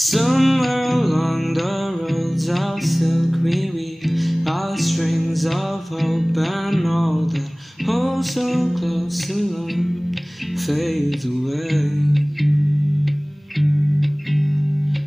Somewhere along the roads of silk we weave our strings of hope and all that hold so close alone fades away.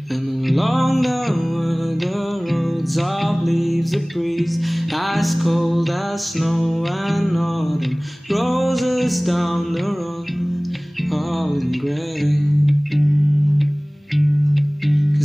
And along the way, the roads of leaves, a breeze as cold as snow and autumn roses down the road, all in gray.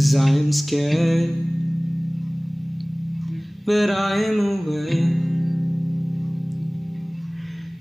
Cause I am scared, but I am aware.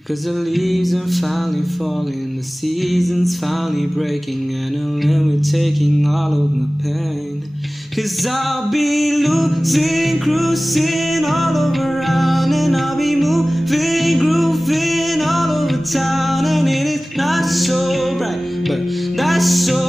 Cause the leaves are finally falling, the season's finally breaking, and I'll we're taking all of my pain. Cause I'll be losing, cruising all over around, and I'll be moving, grooving all over town, and it is not so bright, but that's alright.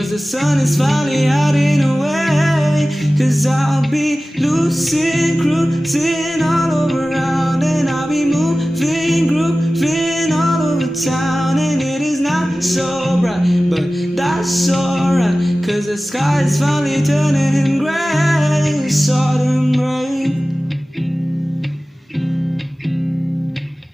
Cause the sun is finally hiding away. Cause I'll be losing, cruising all over around, and I'll be moving, grooving all over town, and it is not so bright, but that's alright. Cause the sky is finally turning gray,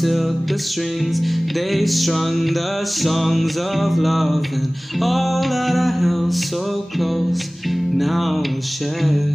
silk, the strings they strung the songs of love, and all that I held so close now share.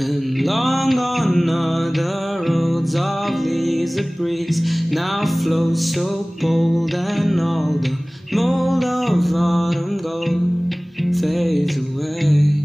And long are the roads of leaves, the breeze now flows so bold, and all the mold of autumn gold fades away.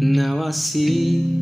Now I see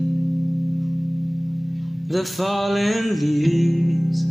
the fallen leaves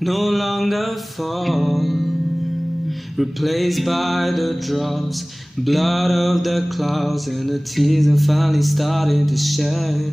no longer fall, replaced by the drops, blood of the clouds, and the tears are finally starting to shed.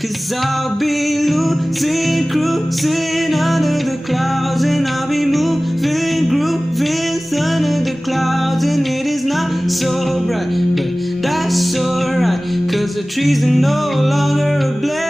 Cause I'll be losing, cruising under the clouds, and I'll be moving, grooving under the clouds, and it is not so bright, but that's alright. Cause the trees are no longer a ablaze.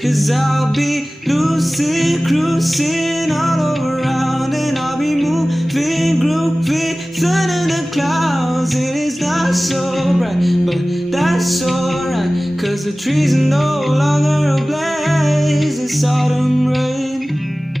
Cause I'll be losing, cruising all over around, and I'll be moving, grooving under the clouds. It is not so bright, but that's alright. Cause the trees are no longer ablaze. It's autumn rain.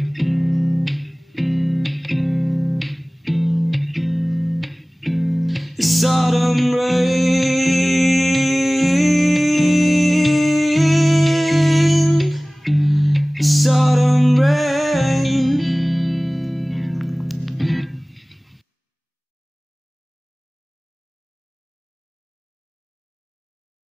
It's autumn rain.